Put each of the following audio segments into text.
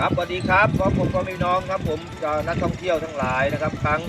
ครับสวัสดีครับพบผมก็พี่น้องครับ ผมนักท่องเที่ยวทั้งหลายนะครับ ทั้ง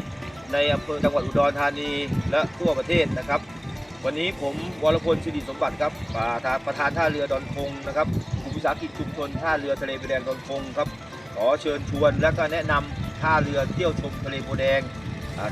ในอำเภอจังหวัดอุดรธานีและทั่วประเทศนะครับ วันนี้ผมวรพลสิริสมบัติครับประธานประธานท่าเรือดอนคงนะครับกลุ่มวิสาหกิจชุมชนท่าเรือทะเลโพแดงดอนคงครับขอเชิญชวนและก็แนะนำท่าเรือเที่ยวชมทะเลโพแดง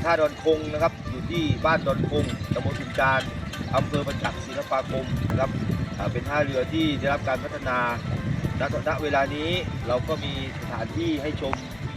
ท่าดอนคงนะครับ อยู่ที่บ้านดอนคงตำบลขุนจานอำเภอประจักษ์ศิลปาคมนะครับ เป็นท่าเรือที่ได้รับการพัฒนาณณเวลานี้เราก็มีสถานที่ให้ชม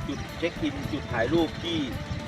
จุดเช็คอิน จุดถ่ายรูปที่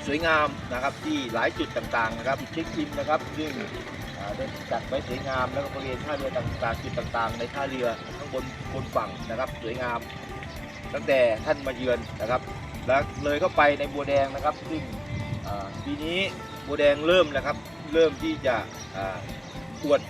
สวยงามนะครับที่หลายจุดต่างๆนะครับจุดเช็คอินนะครับซึ่งอ่าได้จัดไว้สวยงามแล้วก็บริเวณท่าเรือต่างๆจุดต่างๆ ในท่าเรือข้างบนบนฝั่งนะครับสวยงาม ตั้งแต่ท่านมาเยือนนะครับ แล้วเลยเข้าไปในบัวแดงนะครับ ซึ่งปีนี้บัวแดงเริ่มแล้วครับ เริ่มที่จะอวด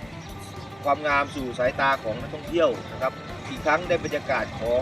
ความงามสู่สายตาของนักท่องเที่ยวนะครับ อีกครั้งได้บรรยากาศของ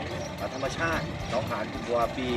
ธรรมชาติน้องหานบัวปี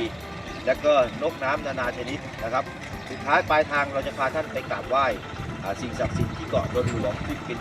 และก็นกน้ำนานาชนิดนะครับ สุดท้ายปลายทางเราจะพาท่านไปกราบไหว้สิ่งศักดิ์สิทธิ์ที่เกาะดอนหลวงที่เป็น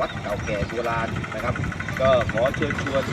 วัดเก่าแก่โบราณนะครับ ก็ขอเชิญชวน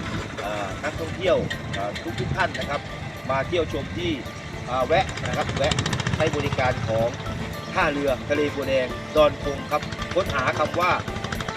นักท่องเที่ยวทุกทุกท่านนะครับ มาเที่ยวชมที่แวะนะครับแวะใช้บริการของท่าเรือทะเลบัวแดงดอนคงครับค้นหาคำว่า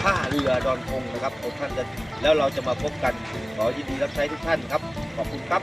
ท่าเรือดอนคงนะครับทุกท่านจะแล้วเราจะมาพบกันขอยินดีรับใช้ทุกท่านครับ ขอบคุณครับ